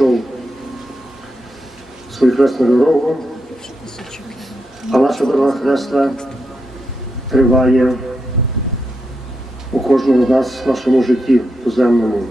йшов свою хресну дорогу, а наша дорога хресна триває у кожному з нас в нашому житті туземному.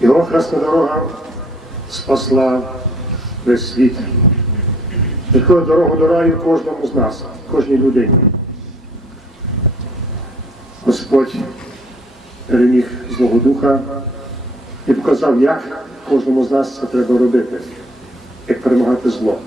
Його хресна дорога спасла весь світ. Відкрила дорогу до раю кожному з нас, кожній людині. Господь переміг Злого Духа і показав, як кожному з нас це треба робити, як перемагати зло.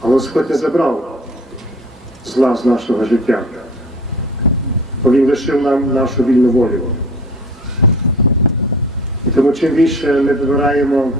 Але Господь не забрав зла з нашого життя, бо Він лишив нам нашу вільну волю. І тому чим більше ми вибираємо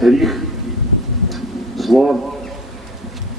гріх, зло,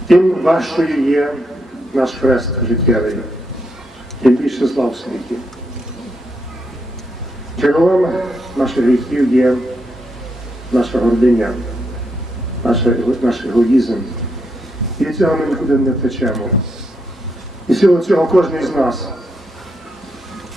тим важчою є наш хрест життєвий, тим більше зла в світі. Джерелом наших гріхів є наша гординя, наш, егоїзм. І від цього ми нікуди не втечемо. І силу цього кожен з нас,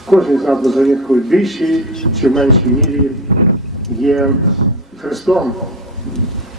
кожен з нас без винятку в більшій чи меншій мірі є Христом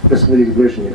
для своїх ближніх.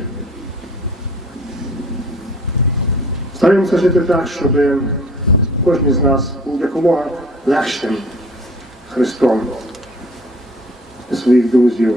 Стараємося жити так, щоб кожен з нас був якомога легшим Христом своїх друзів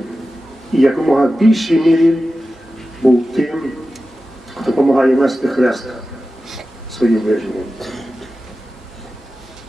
і якомога більшій мірі був тим, хто допомагає нести хрест своїм ближнім.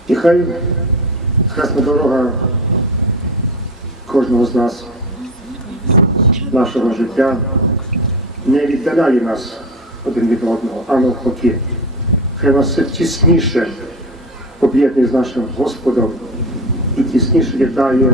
І хай хресна дорога кожного з нас, нашого життя, не віддаляє нас один від одного, а навпаки. Хай нас все тісніше об'єднує з нашим Господом і тісніше літає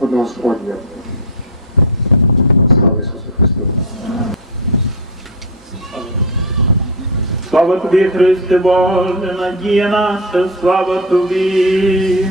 одного з одним. Слава Ісусу Христу! Слава тобі, Христе Боже, надія наша, слава тобі.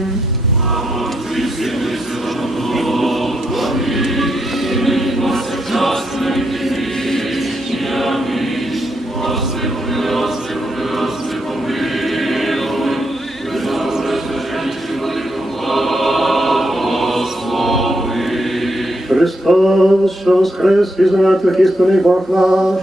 Христос, що воскрес із мертвих істинний Бог наш,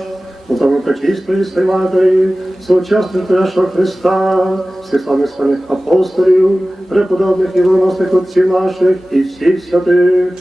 у тому пречистої Святої Матері, соучасник нашого Христа, всіх славних спальних апостолів, преподобних і виносних отців наших і всіх святих,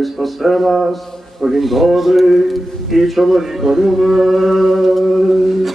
і спасе нас, бо він добрий і чоловіколюбий.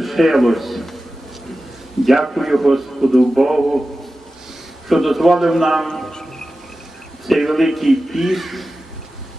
Звершилось. Дякую Господу Богу, що дозволив нам цей великий піст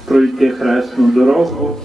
пройти хресну дорогу,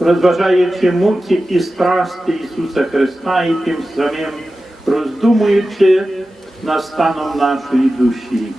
розважаючи муки і страсти Ісуса Христа і тим самим роздумуючи над станом нашої душі.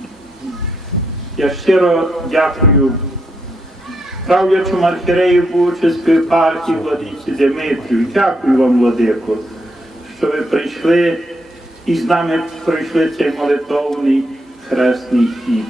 Я щиро дякую правлячому архірею Бучицької партії владиці Димитрію. Дякую вам, Владико, що ви прийшли і з нами пройшли цей молитовний хресний хід.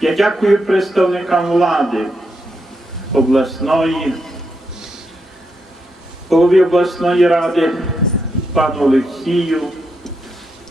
Я дякую представникам влади обласної, голові обласної ради пану Олексію,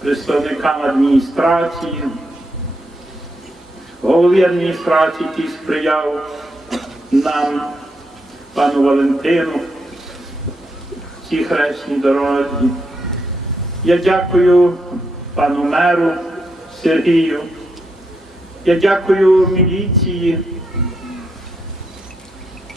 представникам адміністрації, голові адміністрації, який сприяв нам, пану Валентину, цій хресній дорозі. Я дякую пану меру Сергію. Я дякую міліції.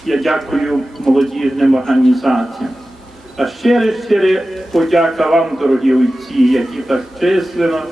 Я дякую молодіжним організаціям. А щире щире подяка вам, дорогі отці, які так числено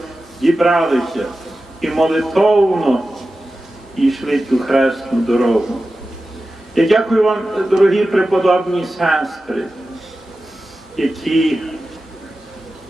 зібралися і молитовно йшли цю хресну дорогу. Я дякую вам, дорогі преподобні сестри, які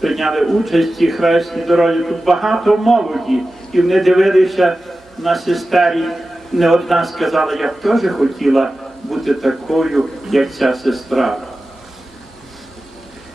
прийняли участь в цій хресній дорозі. Тут багато молоді, і вони дивилися на сестері. Не одна сказала, я б теж хотіла бути такою, як ця сестра.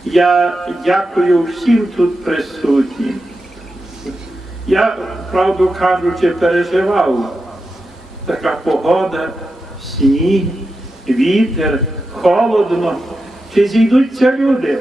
Я дякую всім тут присутнім. Я, правду кажучи, переживав така погода, сніг, вітер, холодно, чи зійдуться люди,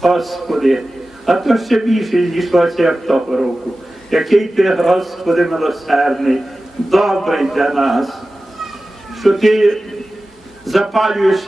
Господи, а то ще більше зійшлося, як того року. Який ти, Господи, милосердний, добрий для нас, що ти запалюєш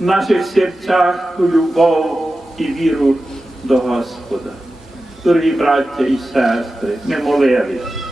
в наших серцях любов і віру до Господа. Дорогі браття і сестри, ми молились.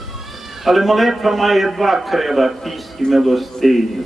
Але молитва має два крила пісні милостині.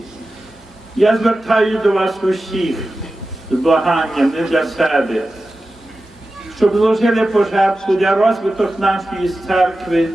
Я звертаю до вас усіх з благанням не для себе, щоб зложили пожертву для розвиток нашої церкви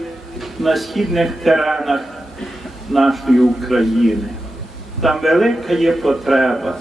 на східних теренах нашої України. Там велика є потреба.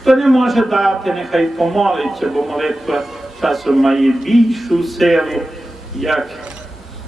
Хто не може дати, нехай помолиться, бо молитва часом має більшу силу, як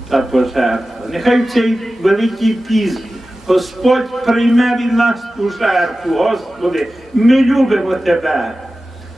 та пожертва. Нехай в цей великий піз Господь прийме від нас ту жертву, Господи, ми любимо Тебе.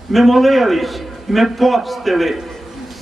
Ми молились, ми постили,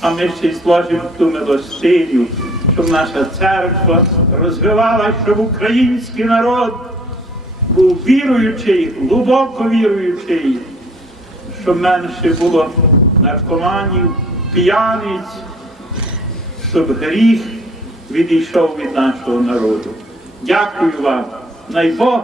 а ми ще й зложимо ту милостиню, щоб наша церква розвивалася, щоб український народ був віруючий, глибоко віруючий, щоб менше було наркоманів, п'яниць, щоб гріх відійшов від нашого народу. Дякую вам. Най Бог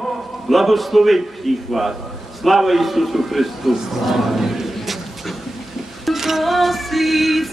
благословить всіх вас. Слава Ісусу Христу!